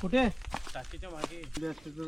कुठे?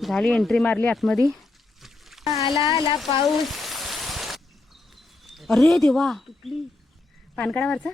झाली एंट्री मारली आतमध्ये. आला आला पाऊस. अरे देवा. पानकडावरचा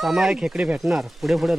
समाय खेकडे भेटणार. पुढे पुढे.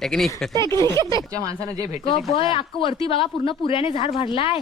टेक्निक टेक्निक माणसानं जे बय अक्क वरती बघा पूर्ण पुऱ्याने झाड भरलाय.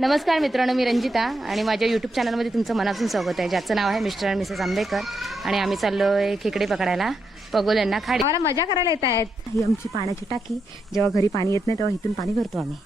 नमस्कार मित्रांनो मी रंजिता आणि माझ्या यूट्यूब चॅनलमध्ये तुमचं मनापासून स्वागत आहे. ज्याचं नाव आहे मिस्टर आणि मिसेस आंबेकर आणि आम्ही चाललो आहे खेकडे पकडायला पगोल्यांना खाडी. आम्हाला मजा करायला येत आहेत. ही आमची पाण्याची टाकी. जेव्हा घरी पाणी येत नाही तेव्हा इथून पाणी भरतो आम्ही.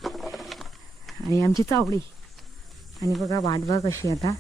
आणि आमची चावडी. आणि बघा वाट बघा कशी आता.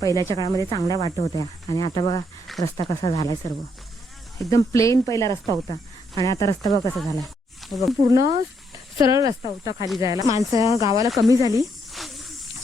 पहिल्याच्या काळामध्ये चांगल्या वाट होत्या. आणि आता बघा रस्ता कसा झालाय सर्व. एकदम प्लेन पहिला रस्ता होता. आणि आता रस्ता बघा कसा झाला बघा पूर्ण सरळ रस्ता होता खाली जायला. माणसं गावाला कमी झाली.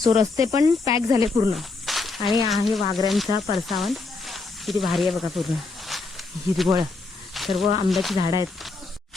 सो रस्ते पण पॅक झाले पूर्ण. आणि आहे वाघरांचा परसावण किती भारी आहे बघा पूर्ण. हिरवळ. सर्व आंब्याची झाडं आहेत.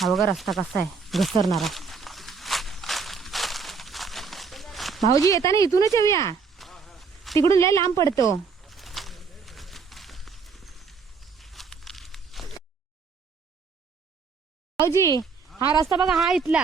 हा बघा रस्ता कसा आहे. घसरणारा. भाऊजी येताना इथूनच येऊया. तिकडून लय लांब पडतो. भाऊजी हा रस्ता बघा हा इथला.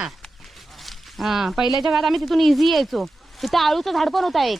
हा पहिल्याच्या काळात आम्ही तिथून इझी यायचो. तिथं आळूचं झाड पण होता एक.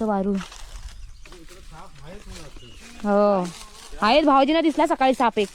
तो वारू. हो. आहेत भाऊजीना दिसला सकाळी साप एक.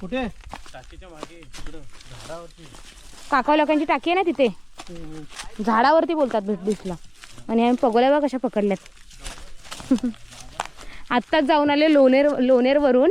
कुठे? काका लोकांची टाकी आहे ना तिथे. झाडावरती बोलतात भेट दिसला. आणि आम्ही पगोल्या कशा पकडल्यात. आत्ताच जाऊन आले लोणेर लोणेरवरून.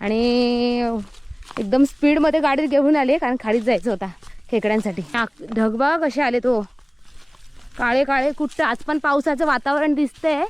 आणि एकदम स्पीडमध्ये गाडीत घेऊन आले कारण खालीच जायचं होता. खेकड्यांसाठी. आक- ढग बघा कसे आले तो. काळे काळे कुठं? आज पण पावसाचं वातावरण दिसतंय.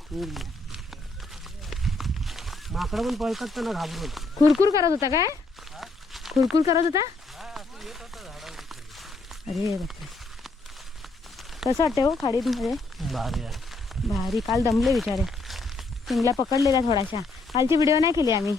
माकडं पण पळतात ना घाबरून. खुरखुर करत होता काय? खुरखुर करत होता? अरे बापरे. कसं वाटतंय हो खाडीमध्ये भारी आहे. भारी. काल दमले बिचारे. चिंगल्या पकडलेल्या थोड्याशा. कालची व्हिडिओ नाही केली आम्ही.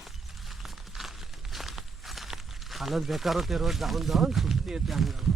हालत बेकार होते रोज. जाऊन जाऊन सुटली येते अंगावर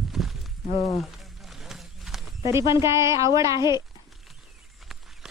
हो. तरी पण काय आवड आहे?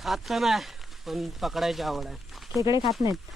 खात तर नाही पण पकडायची आवड आहे. खेकडे खात नाहीत.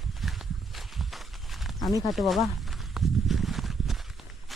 आम्ही खातो बाबा.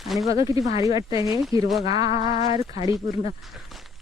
आणि बघा किती भारी वाटतं हे हिरवगार खाडी पूर्ण.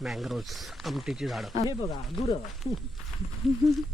मँग्रोव्ज आमटीची झाडं. हे बघा गुर.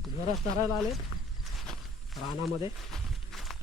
जरा चरायला आले. रानामध्ये.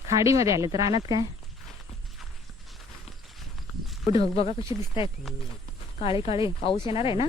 खाडीमध्ये आले तर रानात काय? ढग बघा कशी दिसत आहेत काळे काळे पाऊस येणार आहे ना?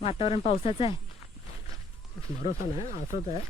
वातावरण पावसाचं आहे. भरोसा नाही असंच आहे.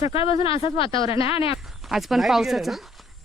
सकाळपासून असंच वातावरण आहे आणि आज पण पावसाचं.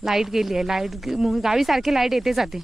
लाइट गेली आहे. लाइट गावी सारखी लाइट येते जाते.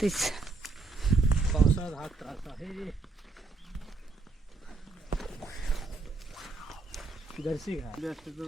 तेच. पावसाळ्यात हा त्रास आहे.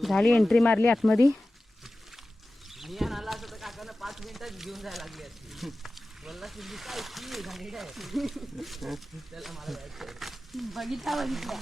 झाली एंट्री मारली आतमध्ये. पाच मिनिटात घेऊन जायला लागली बघितला बघितला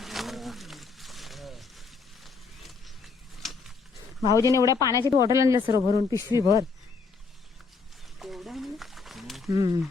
भाऊजीने एवढ्या पाण्याची बॉटल आणल्या सर्व भरून पिशवी भर. हम्म.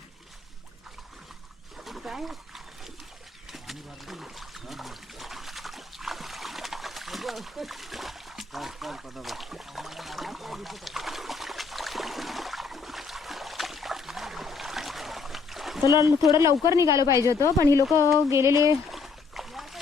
चला थोडं लवकर निघालं पाहिजे होतं पण ही लोक गेलेले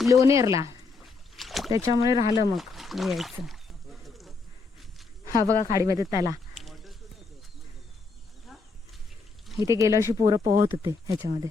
लोणेरला. त्याच्यामुळे राहिलं मग यायचं. हा बघा खाडीमध्ये त्याला. इथे गेल्याशी पोरं पोहत होते ह्याच्यामध्ये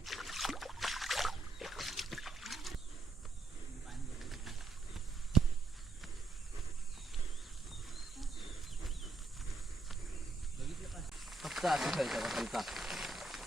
फक्त असं खेळतो हलका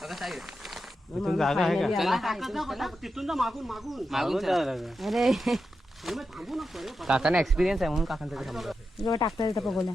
बघा साईड तिथून जागा आहे का? तिथून जा मागून मागून. मागून अरे. मग थांबू नको रे काकांना एक्सपिरियन्स आहे म्हणून काकांचं समजा जेव्हा टाकता येतं बघूला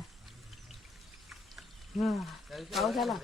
पाऊस आला.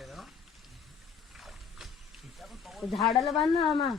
झाडाला बांध ना आम्हा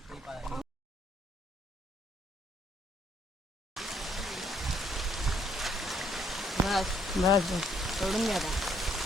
बस. बस सोडून घ्या आता.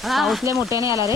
पाऊस लय मोठ्याने आला रे.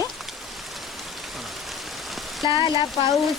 ला ला पाऊस.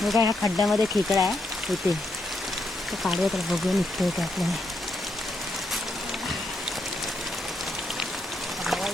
हे काय ह्या खड्ड्यामध्ये खेकडा आहे? इथे. तो काढूया त्याला बघूया निघतो होते आपल्याला.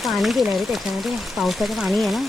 पाणी गेलं रे त्याच्यामध्ये. पावसाचं पाणी आहे ना.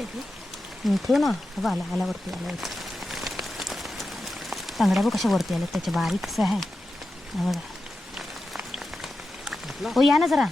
इथे? ठेव ना. बघ आला आला वरती आला वरती. तांगड्या बघ कशा वरती आल्या त्याच्या बारीक आहे. बघा. हो या ना जरा.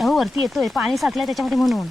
हो वरती येतोय. पाणी साचलंय त्याच्यामध्ये म्हणून.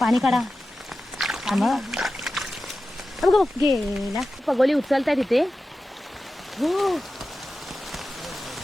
पाणी काढा. थांबा. बघ गेला. पगोली उचलताय तिथे हो.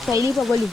पहिली पगोली.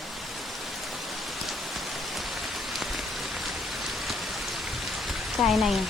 काय नाही.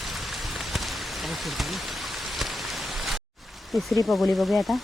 तिसरी पगोली बघूया आता.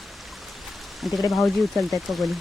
तिकडे भाऊजी उचलत आहेत पगोली.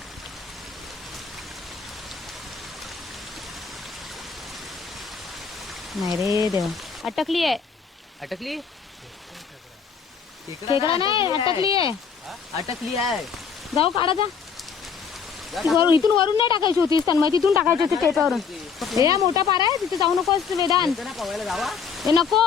नाही रे देवा. अटकली आहे. अटकली? खेकडा नाही अटकली आहे. अटकली आहे. जाऊ काढा जा. वरून इथून वरून नाही टाकायची होती तन्मय तिथून टाकायची होती टेपावरून हे हा मोठा पारा आहे तिथे जाऊ नकोस वेदांत. पवायला जावा. हे नको.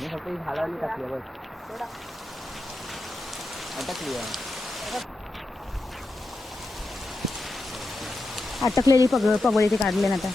मी फक्त झाडावली टाकली बस अटकली आहे. अटकलेली पग पगोली ते काढले ना आता.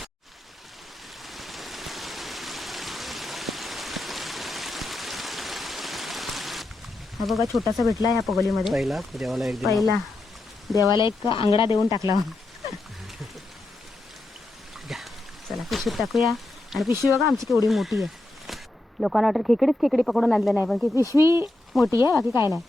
हा बघा छोटासा भेटला ह्या पगोलीमध्ये पहिला देवाला एक पहिला. देवाला एक अंगडा देऊन टाकला. चला पिशवीत टाकूया. आणि पिशवी बघा आमची केवढी मोठी आहे. लोकांना वाटतं खेकडीच खेकडी पकडून आणलं नाही पण की पिशवी मोठी आहे बाकी काय नाही.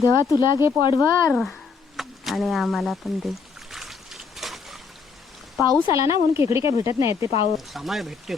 देवा तुला घे पॉडभर आणि आम्हाला पण दे. पाऊस आला ना म्हणून खेकडी काय भेटत नाही ते पाऊस सामाय भेटते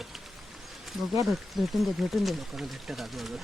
बघूया भेट भेटून दे भेटून दे. लोकांना भेटतात आजूबाजूला.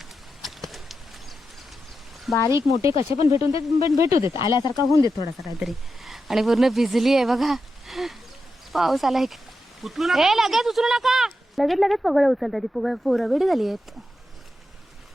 बारीक मोठे कसे पण भेटून देत पण भेटू देत. आल्यासारखा होऊन देत थोडासा काहीतरी. आणि पूर्ण भिजली आहे बघा. पाऊस आला उचलू ए लगेच उचलू नका. लगेच लगेच पगळे उचलतात. ती पगळ पोरं वेडी झाली आहेत.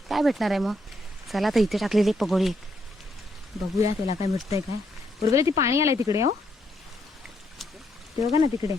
काय भेटणार आहे मग? चला आता इथे टाकलेली एक पगोळी एक. बघूया त्याला काय भेटतंय काय. बरोबर ती पाणी आलंय तिकडे हो. ते बघा ना तिकडे?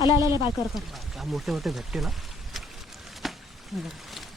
आला आला आला बाय कर कर. मोठे मोठे भेटते ना.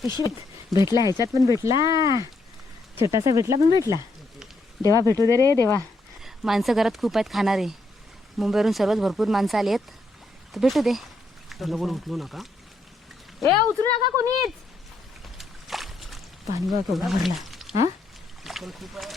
पिशवीत भेटला ह्याच्यात पण भेटला. छोटासा भेटला पण भेटला. देवा भेटू दे रे देवा. माणसं घरात खूप आहेत खाणारे. मुंबईवरून सर्वच भरपूर माणसं आली आहेत तर भेटू दे. त्याला उचलू नका. ए उचलू नका कोणीच. पाणी बघा केवढा भरला. हा?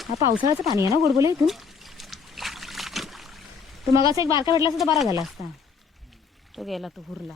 हा पावसाळ्याचं पाणी आहे ना गोडबोले इथून? तो मगाचा एक बारका भेटला असता तर बरा झाला असता. तो गेला तो हुरला.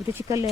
इथे चिकल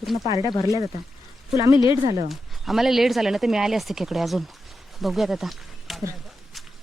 पूर्ण पारड्या भरल्यात आता. फुल आम्ही लेट झालं. आम्हाला लेट झालं ना ते मिळाले असते खेकडे अजून. बघूयात आता.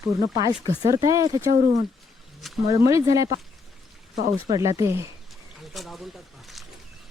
पूर्ण पायस घसरत आहे त्याच्यावरून. मळमळीत झालाय पा पाऊस पडला ते.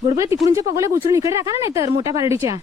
गुडबुडे तिकडूनच्या पगोल्या उचलून इकडे टाका ना नाही तर मोठ्या पारडीच्या.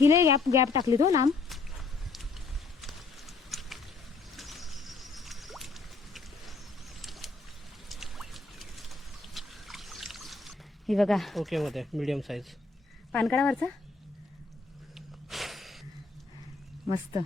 हिले गॅप गॅप टाकली तो लांब. ही बघा. ओके मध्ये मीडियम साईज पानकाडावरचा मस्त.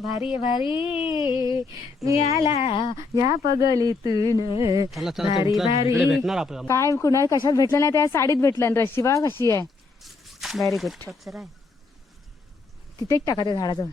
भारी आहे भारी. मी आला या पगलीतून. चला चला भारी भारी. भेटणार आपल्याला. काय कुणाला कशात भेटलं नाही त्या साडीत भेटलं आणि रशी बघा कशी आहे. व्हेरी गुड आहे. तिथे एक टाका त्या झाडाजवळ.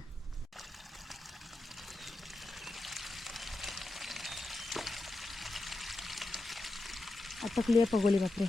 अटकली आहे पगोली बापरे.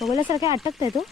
पगोल्यासारखे अटकत आहे तो.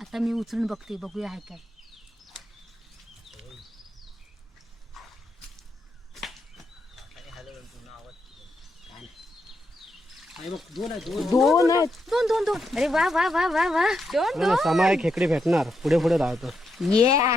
आता मी उचलून बघते बघूया आहे काय. दोन आहे दोन दोन आहेत. दोन दोन दोन. अरे वा वा वा वा वा. दोन ना, ना, सामाय खेकडे भेटणार. पुढे पुढे धावतो. ये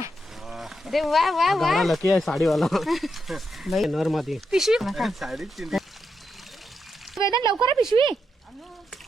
अरे वा वा वा. लकी आहे साडीवाला. बाई. नर माती पिशवी? वेदन लवकर आहे पिशवी.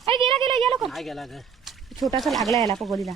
अरे गेला गेला या लवकर. का नाही गेला ग छोटासा लागला याला पगोलीला.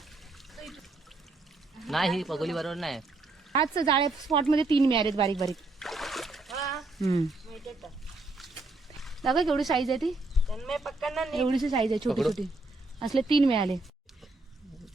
नाही पगोली बरोबर नाही. आज जाळे स्पॉटमध्ये तीन मिळालेत बारीक बारीक. हम्म. बघा केवढी साईज आहे ती. एवढीशी साईज आहे छोटी छोटी. असले तीन मिळाले.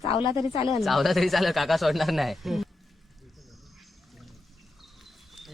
चावला तरी चालेल. चावला तरी चालेल काका सोडणार नाही.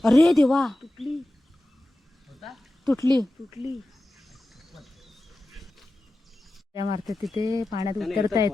अरे देवा. तुटली. तुटली. तुटली. मारतात तिथे पाण्यात उतरतायत.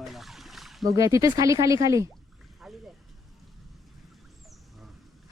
बघूया तिथेच खाली खाली खाली.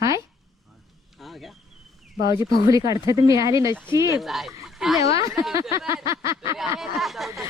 हाय? हा भाऊजी पगोली काढतायत मिळाली नशीब. देवा.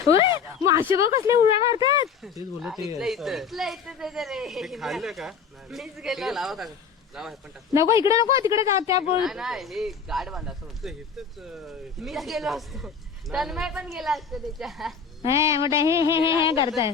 होय? मासे बघ कसले उड्या मारतात. नको इकडे नको तिकडे जा त्या बोल. हे गाड बांधा सोड हे मोठे हे हे हे हे करताय.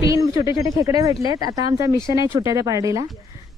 तीन छोटे छोटे खेकडे भेटलेत. आता आमचा मिशन आहे छोट्या त्या पारडीला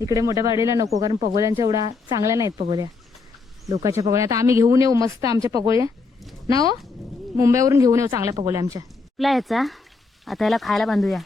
इकडे मोठ्या पारडीला नको कारण पगोल्यांच्या एवढा चांगल्या नाहीत पगोल्या. लोकांच्या पगोल्या. आता आम्ही घेऊन येऊ मस्त आमच्या पगोळ्या ना हो? मुंबईवरून घेऊन येऊ चांगल्या पगोल्या आमच्या. आपला ह्याचा. आता याला खायला बांधूया.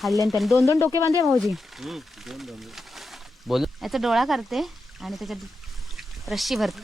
खाल्ल्यानंतर. दोन दोन डोके बांधूया भाऊजी. बोल. याचा डोळा करते आणि त्याच्यात रस्सी भरते.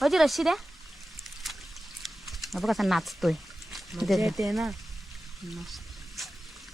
भाऊजी रस्सी द्या. हा बघ कसा नाचतोय. ते ना.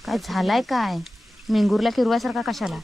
काय झालाय काय? मेंगूरला किरवासारखा कशाला?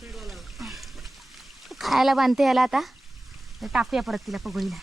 खायला बांधते याला आता. टाकूया परत तिला पगडीला.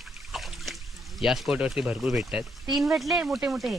या स्पॉटवरती भरपूर भेटतात तीन भेटले मोठे मोठे.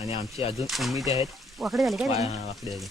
आणि आमची अजून उमेद आहेत. वाकडे झाले काय वाकडे झाले.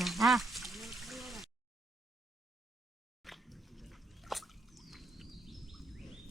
हा.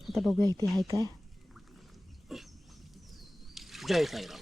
आता बघूया इथे आहे काय. जय साईराम.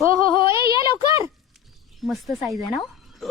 हो हो हो. ए या लवकर. मस्त साईज आहे ना हो?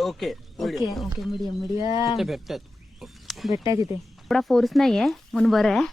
Okay okay okay medium medium भेटतात. भेटताय तिथे. थोडा फोर्स नाही आहे म्हणून बरं आहे.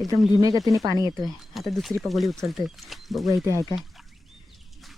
एकदम धीमे गतीने पाणी येतोय. आता दुसरी पगोली उचलतोय. बघूया इथे आहे काय.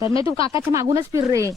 तर मी तू काकाच्या मागूनच फिर रे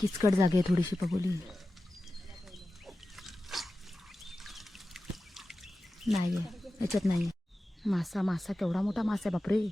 किचकट जागे आहे थोडीशी पगोली. नाहीये याच्यात नाहीये. मासा मासा केवढा मोठा मासा आहे बापरे.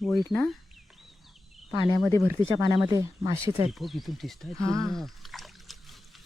वोईट ना? पाण्यामध्ये भरतीच्या पाण्यामध्ये मासेच आहेत. हा.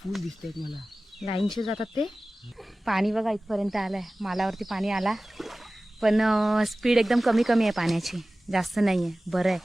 फुल दिसतायत मला. लाईनशी जातात ते. पाणी बघा इथपर्यंत आलंय. मालावरती पाणी आला. पण स्पीड एकदम कमी कमी आहे पाण्याची. जास्त नाही आहे बरं आहे.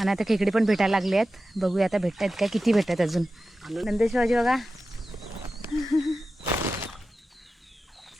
आणि आता खेकडे पण भेटायला लागले आहेत. बघूया आता भेटत आहेत काय किती भेटतात अजून. नंदेश्वराजी बघा.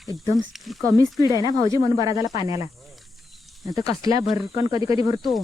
एकदम कमी स्पीड आहे ना भाऊजी म्हणून बरा झाला पाण्याला. नाही तर कसला भरकन कधी कधी भरतो.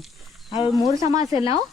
मोर समा असेल ना हो.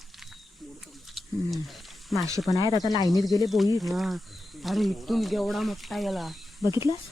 मासे पण आहेत आता लाईनीत गेले बोई. अरे इथून केवढा मोठा गेला बघितलास?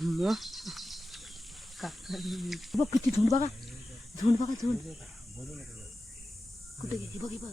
बघ किती झुंड बघा. झुंड बघा झुंड. कुठे गेली? बघ हे बघ.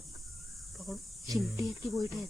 पकड शिंगटी आहेत की बोईट आहेत.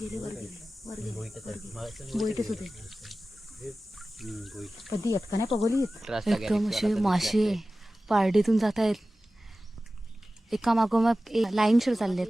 गेले वर गेले वर गेले वर गेले. बोईटच होते. कधी येत का नाही पगोलीत? रस्ता एकदम असे मासे पारडीतून जात आहेत एका मागोमाग एक लाईन शिर चाललेत.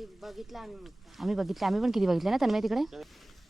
आम्ही बघितले आम्ही पण किती बघितले ना तन्मय तिकडे?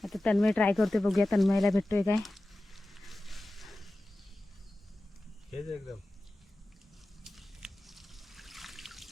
आता तन्मय ट्राय करतोय बघूया तन्मयला भेटतोय काय.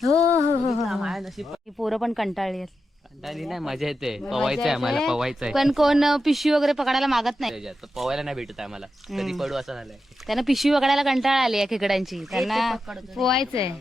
हो हो हो हो ही. पोरं पण कंटाळली आहेत कंटाळली नाही मजा येते. पवायचं आहे आम्हाला पवायचं आहे पण कोण पिशवी वगैरे पकडायला मागत नाही? त्याच्यात. पवायला नाही भेटत आहे आम्हाला. कधी पडू असं झालंय. त्यांना पिशवी पकडायला कंटाळा आली आहे खेकड्यांची. त्यांना पोवायचंय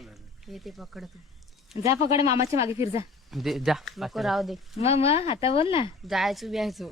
जा पकड मामाच्या मागे फिर जा. दे- जा. राहू दे. मग मग आता बोल ना. जायचं बियायचं.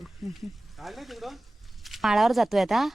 माळावर जातोय आता.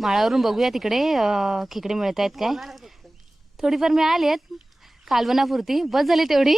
माळावरून बघूया तिकडे अं, खेकडे मिळत आहेत काय. थोडीफार मिळाली आहेत. कालवनापुरती. बस झाली तेवढी.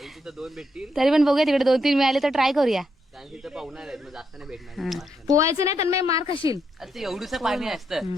तिथं दोन भेटतील. तरी पण बघूया तिकडे दोन तीन मिळाले तर ट्राय करूया. जास्त नाही भेटणार. पोवायचं नाही तर मी मार खाशील. एवढूच पाणी असतं. हं.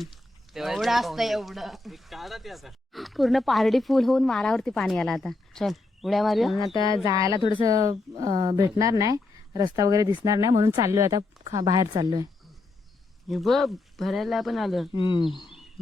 एवढं असतं एवढं. पूर्ण पारडी फुल होऊन माळावरती पाणी आला आता. चल. उड्या मारूया. म्हणून आता जायला थोडस भेटणार नाही. रस्ता वगैरे दिसणार नाही म्हणून चाललोय आता खा- बाहेर चाललोय. हे बघ भरायला पण आलं. हम्म.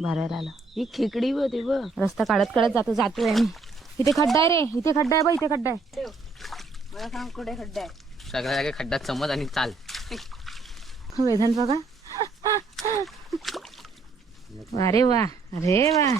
भरायला आलं. ही खेकडी बघ ते बघ. रस्ता काढत काढत जातो जातोय मी इथे खड्डा आहे रे इथे खड्डा आहे बा इथे खड्डा आहे. मला सांग कुठे खड्डा आहे. सगळ्या जागा खड्ड्यात समज आणि चाल. वेदांत बघा. अरे वा अरे वा.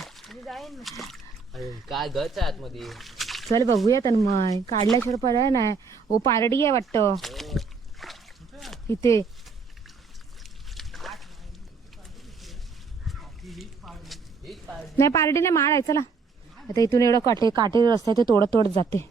काय गच आहे आतमध्ये. चल बघूया तन्मय काढल्याशिवाय पर्याय नाही. ओ पारडी आहे वाटतं. इथे. नाही पारडी नाही माळ आहे चला. आता इथून एवढं काटे काटे रस्ता आहे ते तोडत तोडत जाते.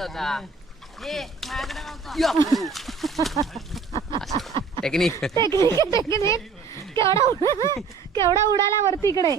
होता. टेक्निक. Technique technique. केवढा उड- केवढा उडाला वरती इकडे.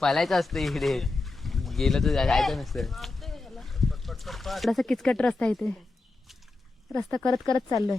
पलायचं असतं इकडे. गेलं तर जायचं नसतं. थोडासा किचकट रस्ता आहे इथे. रस्ता करत करत चाललोय.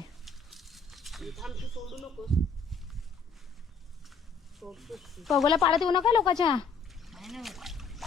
पगोला पाडत येऊ नका लोकांच्या.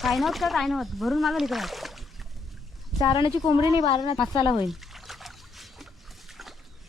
काय नव्हत का काय नव्हत भरून मागल इकडे चारण्याची कोंबडी नाही बारण्यात मसाला होईल.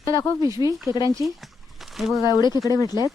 दाखव पिशवी खेकड्यांची. हे बघा एवढे खेकडे भेटलेत.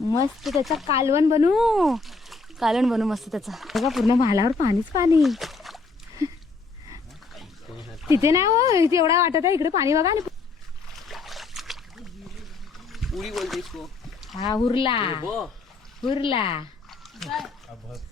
मस्त त्याचा कालवण बनू. कालवण बनू मस्त त्याचा. बघा पूर्ण मालावर पाणीच पाणी. तिथे नाही हो इथे एवढा वाटत आहे. इकडे पाणी बघा हा हुरला. हुरला.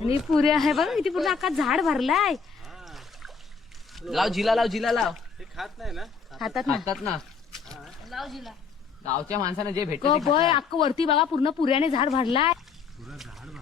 आणि पुऱ्या आहे बघा इथे पूर्ण अख्खा झाड भरलाय. लाव जिला लाव जिला लाव. खातात ना. खातात ना. गावच्या माणसानं जे क भेटलं ते बय अख्खं वरती बघा पूर्ण पुऱ्याने झाड भरलाय.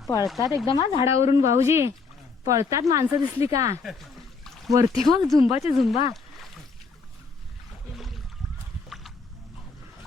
पळतात एकदम हा झाडावरून भाऊजी. पळतात माणसं दिसली का? वरती बघ झुंबाचे झुंबा.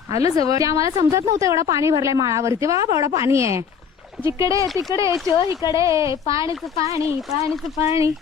आलो जवळ ते आम्हाला समजत नव्हतं एवढा पाणी भरलाय माळावरती बाबा एवढा पाणी आहे जिकडे तिकडे चो इकडे पाणीच पाणी पाणीच पाणी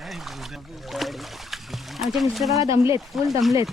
आमचे मिस्टर बाबा दमलेत फुल दमलेत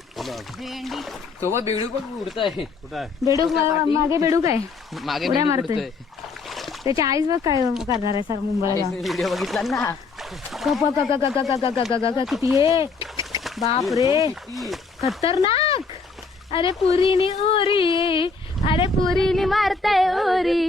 बेडूक मागे बेडूक आहे मागे उड्या मारतोय त्याच्या आईज बघ काय करणार आहे सर मुंबईला बघितला ना किती हे बाप रे खतरनाक अरे पुरीनी उरी अरे पुरीनी मारताय उरी.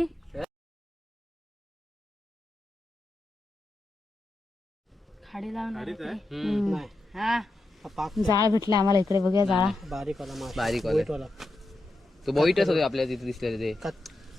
खाडी लावून हा. जाळ भेटला आम्हाला इकडे बघूया जाळा. बारीक वाला मास बारीक वाला. वाईट वाला. तो बॉईटच होते आपल्याला तिथे दिसलेले ते. का-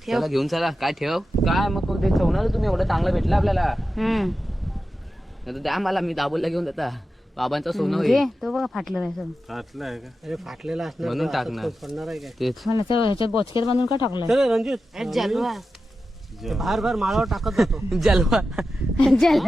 ठेव. चला घेऊन चला. काय ठेव? काय मग ते ठेवणार तुम्ही एवढं चांगलं भेटलं आपल्याला. हम्म. नाही तर द्या मला मी दाबोला घेऊन जाता. बाबांचं सोनं घे होईल. तो बघा फाटलं नाही सगळं अरे फाटलेला असणार म्हणून तर टाकणार. कोण पडणार आहे काय? तेच. मला तर ह्याच्यात बोचक्यात बांधून का टाकलं चल रणजित. जलवा. ते बाहेर बाहेर माळावर टाकत जातो. जलवा. चल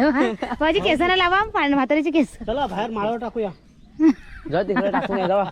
माझी केसाला लावा पाण म्हातारीचे केस. चला बाहेर माळावर टाकूया. जा तिकडे टाकून या जावा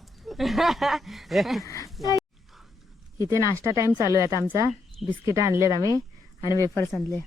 इथे नाश्ता टाइम चालू आहे आता आमचा. बिस्किट आणलेत आम्ही आणि वेफर्स आणले.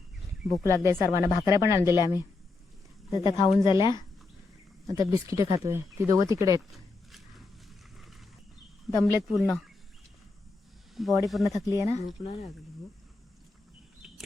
भूक लागते सर्वांना. भाकऱ्या पण आणलेल्या आम्ही. तर त्या खाऊन झाल्या. आता बिस्किट खातोय. ती दोघं तिकडे आहेत. दमलेत पूर्ण. बॉडी पूर्ण थकली आहे ना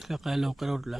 सकाळी लवकर उठला.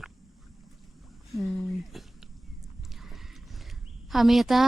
आम्ही आता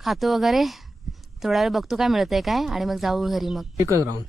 खातो वगैरे. थोडा वेळ बघतो काय मिळतंय काय आणि मग जाऊ घरी मग. एकच राऊंड.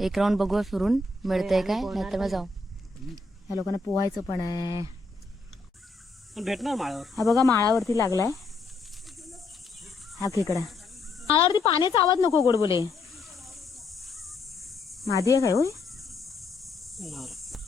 एक राऊंड बघू फिरून. मिळतंय काय? नाहीतर मग जाऊ. या लोकांना पोहायचं पण आहे. भेटणार माळावर. हा बघा माळावरती लागलाय. हा खेकडा माळावरती पाण्याचा आवाज नको गोड बोले. मादी आहे काय होय?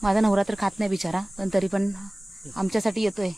माझा नवरा तर खात नाही बिचारा पण तरी पण आमच्यासाठी येतोय.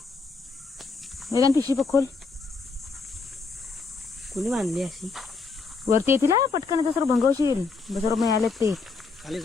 वेदांत पिशवी बघ खोल. कोणी बांधली अशी? वरती येतील हा पटकन जसं भंगवशील जसं मिळाले ते. खाली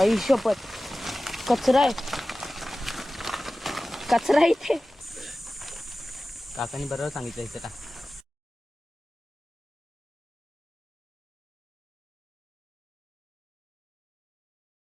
ऐशपत कचरा आहे. कचरा इथे. काकांनी बरोबर सांगितलं इथं का?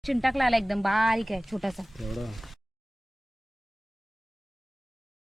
चिंटाकला आला एकदम बारीक आहे छोटासा.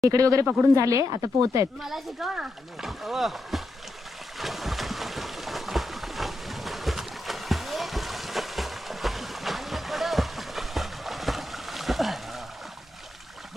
इकडे वगैरे पकडून झाले आता पोहत आहेत.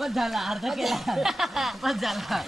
बस झाला अर्धा केला. बस झाला.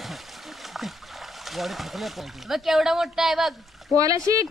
बघ केवढा मोठा आहे बघ. पोहायला शिक.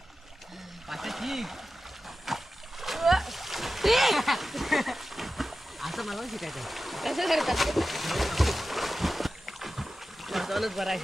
असं मला शिकायचं. कसं करतात? माझं बरं आहे.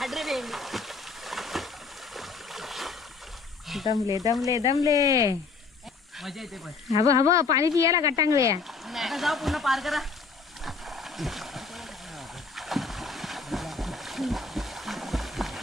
हाडरे बेंड दमले दमले दमले. मजा येते पण. हवं हवं पाणी पियाला गटांगळे आता जाऊ पूर्ण पार करा.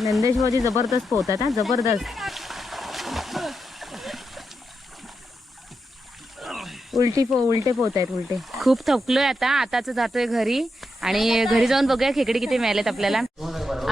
नंदेश भाऊजी जबरदस्त पोहतात हा जबरदस्त. उलटी पो उलटे पोहत आहेत उलटे. खूप थकलोय आता आताच जातोय घरी. आणि घरी जाऊन बघूया खेकडे किती मिळालेत आपल्याला.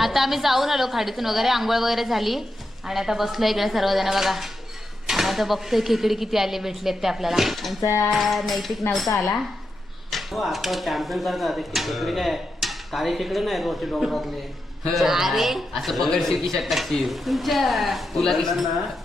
आता आम्ही जाऊन आलो खाडीतून वगैरे आंघोळ वगैरे झाली. आणि आता बसलो इकडे सर्वजण बघा. आणि आता बघतोय खेकडे किती आले भेटलेत ते आपल्याला. आमचा नैतिक नव्हता आला. हो आता चॅम्पियन सारखा ते खेकडे काय काळे खेकडे नाही रोजचे डोंगरातले. अरे. असं पकडशील की शकतात तुमच्या तुला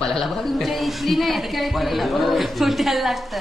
पलाला बघ. इथली नाही पलाला बघ. फुटायला लागतं.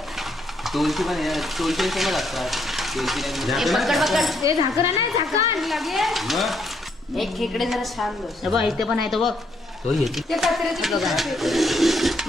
टोलची पण आहे, टोलची सेमच असतात टोलची नाही. पकड पकड. ते झाकण नाही झाकण. लागेल एक खेकडे जरा छान बघ इथे पण आहे तो बघ.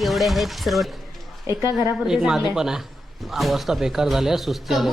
एवढे आहेत सर्व. एका घरापुरते चांगले पण आहे. अवस्था बेकार झाली आहे सुस्ती आली.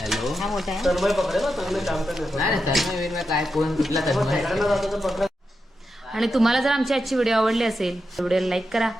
हॅलो. हा मोठा आहे. तन्मय पकडे ना चांगले चॅम्पियन आहे नाही नाही, तन्मय बिन्मय काय कोण कुठला तन्मय? खेकड्यांना जातो तर पकडा. आणि तुम्हाला जर आमची आजची व्हिडिओ आवडली असेल व्हिडिओला लाईक करा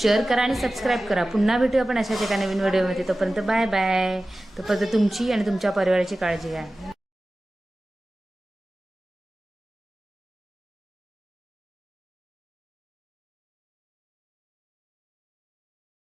शेअर करा आणि सबस्क्राईब करा. पुन्हा भेटूया आपण अशाच एका नवीन व्हिडिओमध्ये. तोपर्यंत बाय बाय. तोपर्यंत तुमची आणि तुमच्या परिवाराची काळजी घ्या.